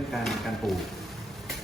รื่องการการปลูก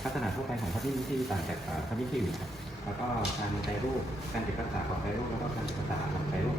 ลักษณะทั่วไปของขมิ้นที่ต่างจากเอ่อขมิ้นที่อื่นครับแล้วก็การแปรรูปการเก็บรักษาของแปรรูปแล้วก็การเก็บรักษาของแปรรูป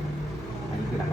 อันนี้คือหลัก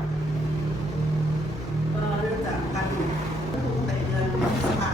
ก็เริ่มจากการปลูกก็ปลูกในเดือนพฤษภา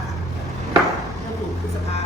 เริ่มปลูกพฤษภา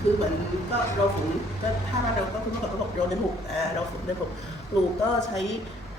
คือเหมือนก็เราฝนก็ถ้าว่าเราก็คือเมื่อก่อนเราบอกเราเดือนหกอ่าเราฝนเดือนหกปลูกก็ใช้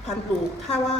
พันธุ์ปลูกถ้าว่า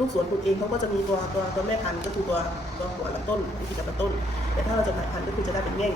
ลูกสวนปลูกเองเขาก็จะมีตัวตัวตัวแม่พันธุ์ก็คือตัวตัวหัวลำต้นวิธีการลำต้น แต่ถ้าเราจะขายพันธุ์ก็คือจะได้เป็นแง่ง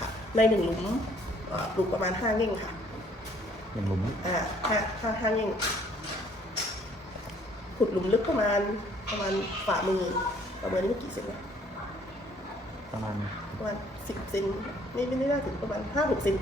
ค่ะในหนึ่งหลุมเอ่อปลูกประมาณห้าแง่งค่ะๆอย่างหลุมอ่าห้าห้าห้าเองขุดหลุมลึกประมาณประมาณฝ่ามือประมาณนี้ไม่กี่เซนนะประมาณประมาณสิบเซนไม่ไม่ได้น่าถึงประมาณห้าหกเซน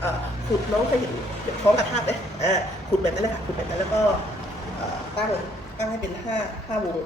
เอ่อขุดน้องเคยเห็นเดี๋ยวท้องกระทาดเลยอ่าขุดแบบนั้นเลยค่ะขุดแบบนั้นแล้วก็เอ่อตั้ง ตั้งให้เป็นห้าห้าวง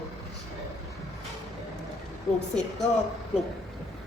ปลูกเสร็จก็ปลูก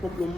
ปลูกหลุม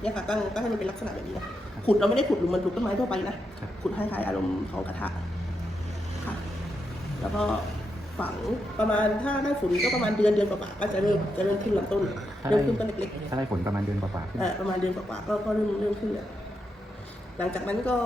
เนี่ยค่ะตั้งตั้งให้มันเป็นลักษณะแบบนี้นะขุดเราไม่ได้ขุดหลุมมันปลูกต้นไม้ทั่วไปนะครับขุดให้คล้ายๆอารมณ์ท้องกระทะค่ะ แล้วก็ฝังประมาณถ้าได้ฝนก็ประมาณเดือนเดือนกว่าๆก็จะเริ่มจะเริ่มขึ้นลำต้นเริ่มขึ้นต้นเล็กถ้าได้ผลประมาณเดือนกว่าๆขึ้นๆอ่าประมาณเดือนกว่าๆก็ก็เริ่มเริ่มขึ้นแล้วหลังจากนั้นก็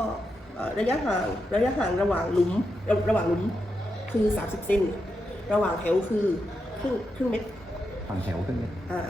เอ่อระยะห่างระยะห่างระหว่างหลุมระระหว่างหลุมคือ 30เซน ระหว่างแถวคือครึ่งครึ่งเม็ดฝั่งแถวขึ้นเลยอ่า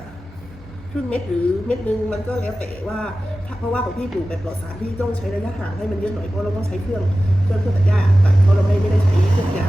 ครึ่งเม็ดหรือเม็ดนึงมันก็แล้วแต่ว่าถ้าเพราะว่าของพี่ปลูกแบบปลอดสารพี่ต้องใช้ระยะห่างให้มันเยอะหน่อยเพราะเราต้องใช้เครื่องเครื่องเครื่องตัดหญ้าแต่เพราะเราไม่ไม่ได้ใช้เครื่องยา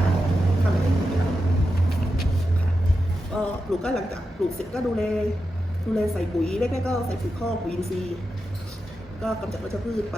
ทำอะไรอย่างเงี้ยค่ะก็ปลูกก็หลังจากปลูกเสร็จก็ดูแลดูแลใส่ปุ๋ยแรกๆก็ใส่ปุ๋ยคอกปุ๋ยอินทรีย์ก็กำจัดวัชพืชไป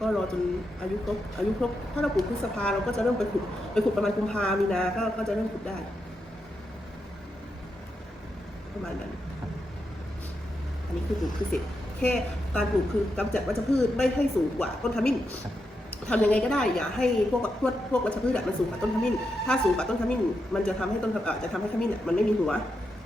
ก็รอจนอายุครบอายุครบถ้าเราปลูกพฤษภาเราก็จะเริ่มไปขุดไปขุดประมาณกุมภามีนาก็ก็จะเริ่มขุดได้ ประมาณนั้น อันนี้คือปลูกคือเสร็จแค่การปลูกคือกำจัดวัชพืชไม่ให้สูงกว่าต้นขมิ้นทำยังไงก็ได้อย่าให้พวกพวกพวกวัชพืชมันสูงกว่าต้นขมิ้น ถ้าสูงกว่าต้นขมิ้น มันจะทำให้ต้นขมิ้นจะทำให้ขมิ้นมันไม่มีหัว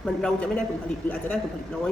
มันเราจะไม่ได้ผลผลิตหรืออาจจะได้ผลผลิตน้อย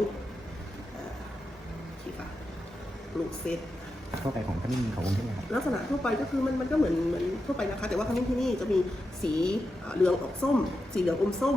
อ่าโอเคค่ะปลูกเสร็จ ทั่วไปของขมิ้นเขาวงใช่ไหมครับลักษณะทั่วไปก็คือมันมันก็เหมือนเหมือนทั่วไปนะคะ แต่ว่าขมิ้นที่นี่จะมีสีอ่าเหลืองออกส้ม สีเหลืองอมส้ม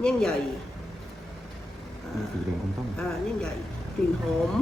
เงี้ยงใหญ่อ่ามีสีเหลืองอมส้มอ่าเงี้ยงใหญ่กลิ่นหอม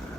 อ่า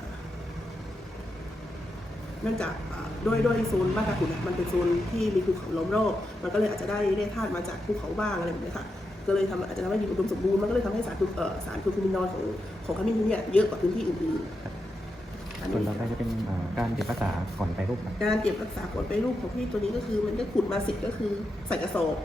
เนื่องจากอ่าด้วยด้วยโซนบ้านตาขุนอะมันเป็นโซนที่มีภูเขาล้อมรอบมันก็เลยอาจจะได้ได้ธาตุมาจากภูเขาบ้างอะไรแบบนี้ค่ะ ก็เลยทำอาจจะทำให้ดินอุดมสมบูรณ์มันก็เลยทำให้สารคูเอ่อสารคูคูมินอยของของขมิ้นที่เนี่ยเยอะกว่าพื้นที่อื่นๆอันส่วนนี้ต่อไปจะเป็นเอ่อการเก็บรักษาก่อนไปรูปครับการเก็บรักษาผลไปรูปของพี่ตัวนี้ก็คือมันก็ขุดมาเสร็จก็คือใส่กระสอบ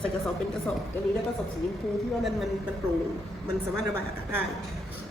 ใส่กระสอบเป็นกระสอบตัวนี้แล้วก็กระสอบสีชมพูที่ว่ามันมันมันโปร่งมันสามารถระบายอากาศได้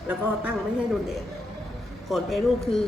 แล้วก็ตั้งไม่ให้โดนแดดก่อนไปรูปคือ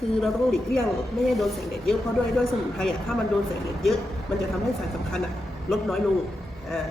คือเราต้องหลีกเลี่ยงไม่ให้โดนแสงแดดเยอะเพราะด้วยด้วยสมุนไพรอะถ้ามันโดนแสงแดดเยอะ มันจะทำให้สารสำคัญอะลดน้อยลงอ่า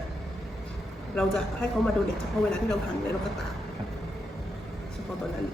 เราจะให้เขามาโดนแดดเฉพาะเวลาที่เราทำแล้วเราก็ตากครับเฉพาะตอนนั้น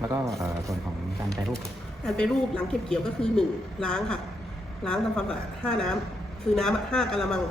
แล้วก็เอ่อส่วนของการแปรรูปการไปรูปหลังเก็บเกี่ยวก็คือหนึ่งล้างค่ะ ล้างทำความสะอาดห้าน้ำคือน้ำอะห้ากะละมัง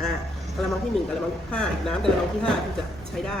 อ่ากะละมังที่หนึ่งกะละมังที่ห้าอีกน้ำกะละมังที่ห้าที่จะใช้ได้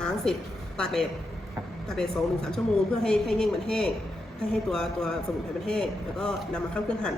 ล้างเสร็จตากแดดครับตากแดดสองถึงสามชั่วโมงเพื่อให้ให้เง่งมันแห้งให้ให้ตัวตัวสมุนไพรมันแห้งแล้วก็นำมาเข้าเครื่องหั่น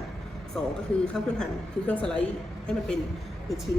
สองก็คือเข้าเครื่องหั่นคือเครื่องสไลด์ให้มันเป็นเป็นชิ้น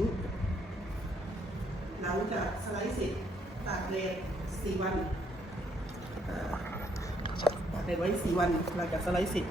หลังจากสไลด์เสร็จตากแดดสี่วันตากแดดไว้สี่วันหลังจากสไลด์เสร็จ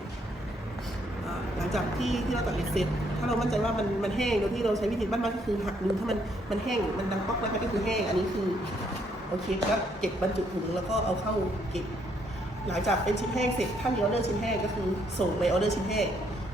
หลังจากที่ที่เราตากแดดเสร็จ ถ้าเรามั่นใจว่ามันมันแห้งโดยที่เราใช้วิธีบ้านๆก็คือหักดูถ้ามันมันแห้งมันดังป๊อกแล้วมันก็คือแห้งอันนี้คือโอเคก็เก็บบรรจุถุงแล้วก็เอาเข้าเก็บ หลังจากเป็นชิ้นแห้งเสร็จถ้ามีออเดอร์ชิ้นแห้งก็คือส่งในออเดอร์ชิ้นแห้ง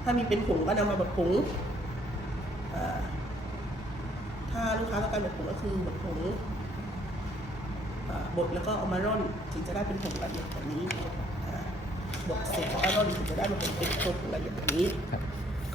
ถ้ามีเป็นผงก็นำมาแบดผง ถ้าลูกค้าต้องการบดผงก็คือบดผงอ่าบดแล้วก็เอามาร่อนถึงจะได้เป็นผงละเอียดแบบนี้อ่าบดเสร็จแล้วก็ร่อนถึงจะได้มาเป็นเป็นผงละเอียดแบบนี้ครับ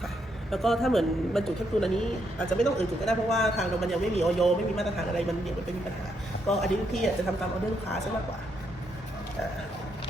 ค่ะแล้วก็ถ้าเหมือนบรรจุแคปซูลอันนี้ อาจจะไม่ต้องเอ่ยถึงก็ได้เพราะว่าทางเรามันยังไม่มีออยไม่มีมาตรฐานอะไรมันเดี๋ยวมันเป็นมีปัญหา ก็อันนี้พี่อาจจะทำตามออเดอร์ลูกค้าซะมากกว่าอ่า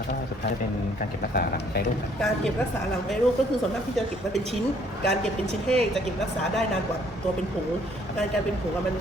แล้วก็สุดท้ายจะเป็นการเก็บรักษาหลังแปรูปครับการเก็บรักษาหลังแปรรูปก็คือส่วนมากที่จะเก็บมาเป็นชิ้น การเก็บเป็นชิ้นแห้งจะเก็บรักษาได้นานกว่าตัวเป็นผงการการเป็นผงอะมัน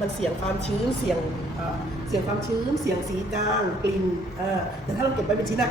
มันเสี่ยงความชื้นเสี่ยงเอ่อเสี่ยงความชื้น เสี่ยงสีจางกลิ่นเอ่อแต่ถ้าเราเก็บไว้เป็นชิ้นอะ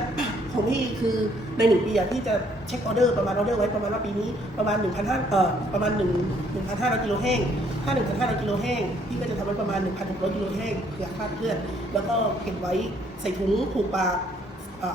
ของพี่คือในหนึ่งปีอะพี่จะเช็คออเดอร์ประมาณออเดอร์ไว้ประมาณว่าปีนี้ประมาณ1,500เอ่อประมาณ1 1,500กิโลแห้งถ้า1,500กิโลแห้งพี่ก็จะทำไว้ประมาณ1,600กิโลแห้งเผื่อคลาดเคลื่อน แล้วก็เก็บไว้ใส่ถุงผูกปาก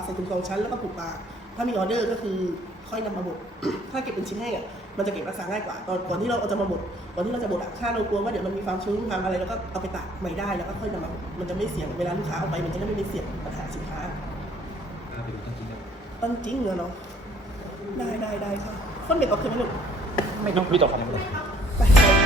ใส่ถุงสองชั้นแล้วก็ผูกปากถ้ามีออเดอร์ก็คือค่อยนำมาบด ถ้าเก็บเป็นชิ้นแห้งอะมันจะเก็บรักษาง่ายกว่า ตอนก่อนที่เราเอาจะมาบดก่อนที่เราจะบดอะถ้าเรากลัวว่าเดี๋ยวมันมีความชื้นความอะไรแล้วก็เอาไปตากใหม่ได้แล้วก็ค่อยนำมาบดมันจะไม่เสี่ยงเวลาลูกค้าเอาไปมันจะได้ไม่เสี่ยงปัญหาสินค้าไปดูต้นจริงเลยต้นจริงเหรอเนาะได้ได้ได้ค่ะคนเด็กออกคือไหมลูกไม่ต้องพี่ต่อครับเลยไปไป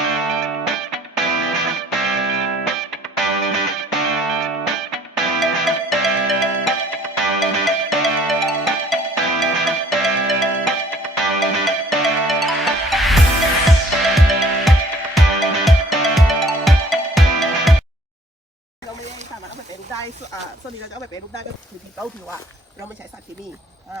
ตัวนี้เราจะเอาไปเป็นรูปได้ก็คือที่เต้าถือว่า เราไม่ใช้สารเคมีอ่า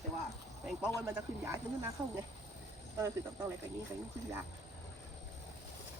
แต่ว่าแมงป่องมันจะขึ้นยากขึ้นหน้าเข้าไงก็คือต้องต้องอะไรไปนี่ไปนี่ขึ้นยาก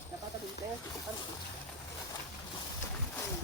แล้วก็จะดูได้ก็คือต้นนี้อืม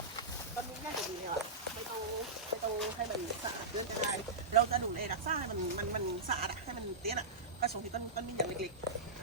ต้นนี้ง่ายดีเลยอะไม่ต้องไม่ต้องให้มันสะอาดเรื่องก็ได้เราจะดูแลรักษาให้มันมันมันสะอาดให้มันเตี้ยอะก็ส่งที่ต้นต้นนี้อย่างเล็ก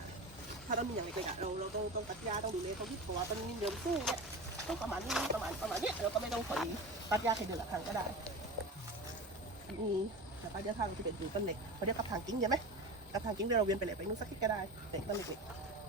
ๆถ้าต้นมีอย่างเล็กๆอะเราเราต้องต้องตัดยาต้องดูแลตรงที่ตัวต้นนี้เดิมสู้เนี่ย ต้องประมาณนี้ประมาณประมาณเนี้ยเราก็ไม่ต้องถอยตัดยาแค่เดือนละครั้งก็ได้นี่แต่ตัดยาทางที่เป็นอยู่ต้นเล็กเขาเรียกกับทางกิ้งใช่ไหมกับทางกิ้งเดี๋ยวเราเวียนไปไหนไปนู่นสักทีก็ได้เด็กต้นเล็ก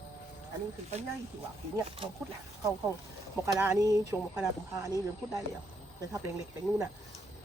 ๆอันนี้คือต้นใหญ่ถือว่าปีเนี้ยเของพุทธแหละเของของมกรานี่ช่วงมกรากุมภานี่เริ่มพุทธได้แล้วแต่ถ้าเป็นเล็กเป็นนู่นน่ะ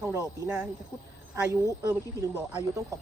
ต้องรอปีหน้าที่จะพุทธอายุเออเมื่อกี้พี่ลุงบอกอายุต้องขอบ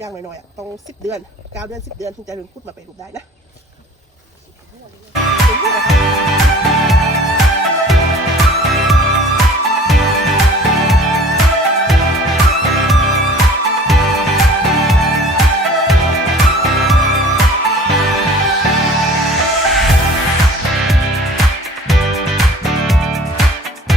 ย่างหน่อยๆอะต้องสิบเดือนเก้าเดือนสิบเดือนถึงจะเริ่มพุทธมาไปรูปได้นะ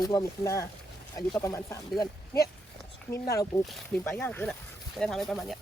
ลูกมามีหน้าอายุก็ประมาณสามเดือน เนี่ยมินท์เราปลูกมินปลายย่างเกินอะจะทำไปประมาณเนี้ย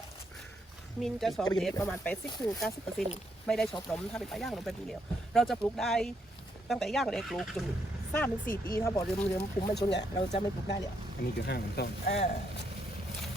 มินท์จะชอบเดทประมาณแปดสิบถึงเก้าสิบเปอร์เซ็นต์ไม่ได้ชอบลมถ้าเป็นปลายย่างเราแบบนี้เดียว เราจะปลูกได้ตั้งแต่ย่างเด็กปลูกจนสามถึงสี่ปีถ้าบอกเรื่มเรื่มภูมิมันชนเนี่ยเราจะไม่ปลูกได้เลยอันนี้คือห้างของต้นอ่า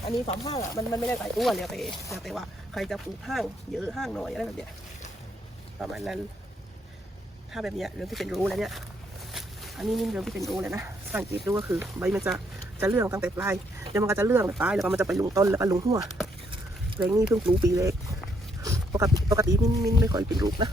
อันนี้ความห้างอะมันมันไม่ได้ไปอ้วนเลยไปแล้วแต่ว่าใครจะปลูกห้างเยอะห้างน้อยอะไรแบบเนี้ยประมาณนั้น ถ้าแบบเนี้ยเรื่องที่เป็นรู้แล้วเนี่ย อันนี้นี่เรื่องที่เป็นรูเลยนะ สังเกตดูก็คือใบมันจะจะเลื่องตั้งแต่ปลายเดี๋ยวมันก็จะเลื่องไปปลายแล้วก็มันจะไปลงต้นแล้วก็ลงหัวเพลงนี้เพิ่งปลูกปีเล็กปกติปกติมินมินไม่ค่อยเป็นลูกนะ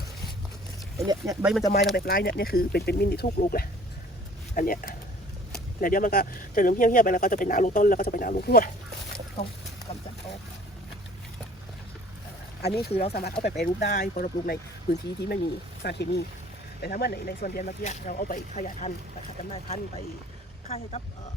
ไอเนี้ยเนี่ยใบมันจะไม้ตั้งแต่ปลายเนี่ยเนี่ยคือเป็นเป็นมินที่ทุกลูกแหละอันเนี้ยแล้วเดี๋ยวมันก็จะเริ่มเหี่ยวๆไปแล้วก็จะเป็นหนาลงต้นแล้วก็จะเป็นหนาลงหัวต้องกำจัดออกอันนี้คือเราสามารถเอาไปแปรรูปได้พราะเราปลูกในพื้นที่ที่ไม่มีสารเคมี แต่ถ้าเมื่อไหนในส่วนเรียนเมื่อกี้เราเอาไปขยายพันธุ์ไปขัดจำหน่ายพันธุ์ไปค่ายให้กับเอ่อ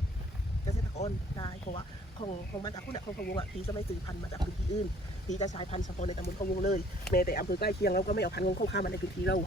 เกษตรกรได้เพราะว่าของของมันจากคุณอะของพะวงอะพี่จะไม่ซื้อพันธุ์มาจากพื้นที่อื่นพี่จะใช้พันธุ์เฉพาะในตำบลพะวงเลยแม้แต่อำเภอใกล้เคียงเราก็ไม่เอาพันธุ์ของข้ามมาในพื้นที่เรา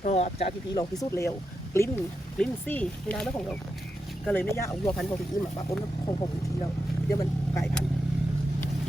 เพราะจากที่พี่ลองพิสูจน์เร็วกลิ้นกลิ้นซี่ไม่ได้ไม่ของเรา ก็เลยไม่อยากเอาวัวพันธุ์ของที่อื่นมาปะปนกับของของพื้นที่เราเดี๋ยวมันกลายพันธุ์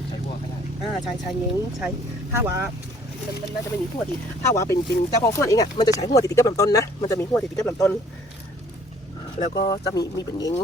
ใช้วัวไม่ได้อ่าใช่ใช่เง้งใช่ถ้าว่า มันมันน่าจะไม่มีหัวติดถ้าว่าเป็นจริงเจ้าของสวนเองอะมันจะใช้หัวติดกับลำต้นนะมันจะมีหัวติดกับลำต้น แล้วก็จะมีมีเป็นเง้ง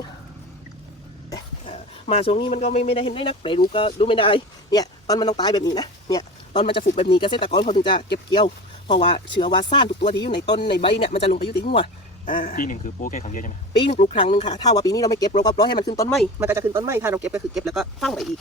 แต่เอ่อมาช่วงนี้มันก็ไม่ไม่ได้เห็นได้นักไปรู้ก็ดูไม่ได้เนี่ยตอนมันต้องตายแบบนี้นะเนี่ยตอนมันจะฝูกแบบนี้เกษตรกรเขาถึงจะเก็บเกี่ยว เพราะว่าเชื้อวาซ่านทุกตัวที่อยู่ในต้นในใบเนี่ยมันจะลงไปอยู่ที่หัวอ่าปีหนึ่งคือปลูกแค่ครั้งเดียวใช่ไหมปีหนึ่งปลูกครั้งหนึ่งค่ะถ้าว่าปีนี้เราไม่เก็บเราก็ปล่อยให้มันขึ้นต้นไม้มันก็จะขึ้นต้นไม้ถ้าเราเก็บก็คือเก็บแล้วก็ฟังไปอีก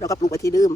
เราก็ปลูกไปที่เดิม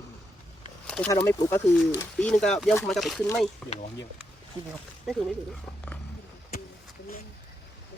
แต่ถ้าเราไม่ปลูกก็คือ ปีนึงก็เดี๋ยวมันจะไปขึ้นไม่เดี๋ยวลองเยี่ยมที่นี่ครับไม่ถึงไม่ถึง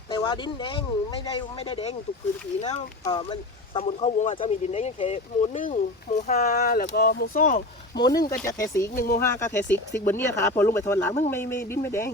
แต่ว่าดินแดงไม่ได้ไม่ได้แดงทุกพื้นที่แล้วเออมันตำบลข้าววงอะจะมีดินแดงแค่หมู่หนึ่งหมู่ห้าแล้วก็หมู่สองหมู่หนึ่งก็จะแค่สีกหนึ่งหมู่ห้าก็แค่สีกสีกบนเนี้ยค่ะพอลงไปทอนหลังมันไม่ไม่ดินไม่แดง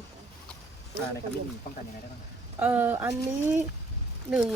ในคำนี้ป้องกันยังไงได้บ้างเอ่ออันนี้หนึ่ง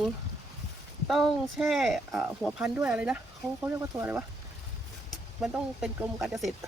ต้องแช่เอ่อหัวพันธุ์ด้วยอะไรนะเขาเขาเรียกว่าตัวอะไรวะ มันต้องเป็นกรมการเกษตร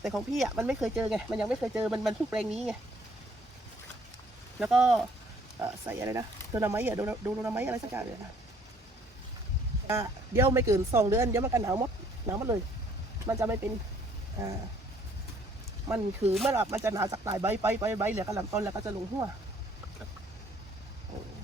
แต่ของพี่อะมันไม่เคยเจอไง มันยังไม่เคยเจอ มันมันเพิ่งแปลงนี้ไง แล้วก็ใส่อะไรนะโดนาไมต์อะโดนาโดนาไมต์อะไรสักอย่างเนี่ยอะเดี๋ยวไม่เกินสองเดือนเดี๋ยวมันก็หนาวหมดหนาวหมดเลย มันจะไม่เป็นอ่ามันคือเมื่อไหร่มันจะหนาวจากปลายใบไปไปใบเหลือกับลำต้นแล้วก็จะลงหัว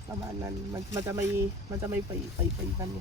ประมาณนั้นมันมันจะไม่มันจะไม่ไปไปไปนั่นไง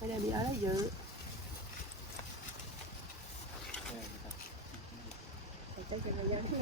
ไม่ได้มีอะไรเยอะใส่ใจกันระยะที่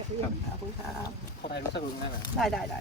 ขอบคุณครับขอถ่ายรูปสักรูปได้ไหมได้ได้ได้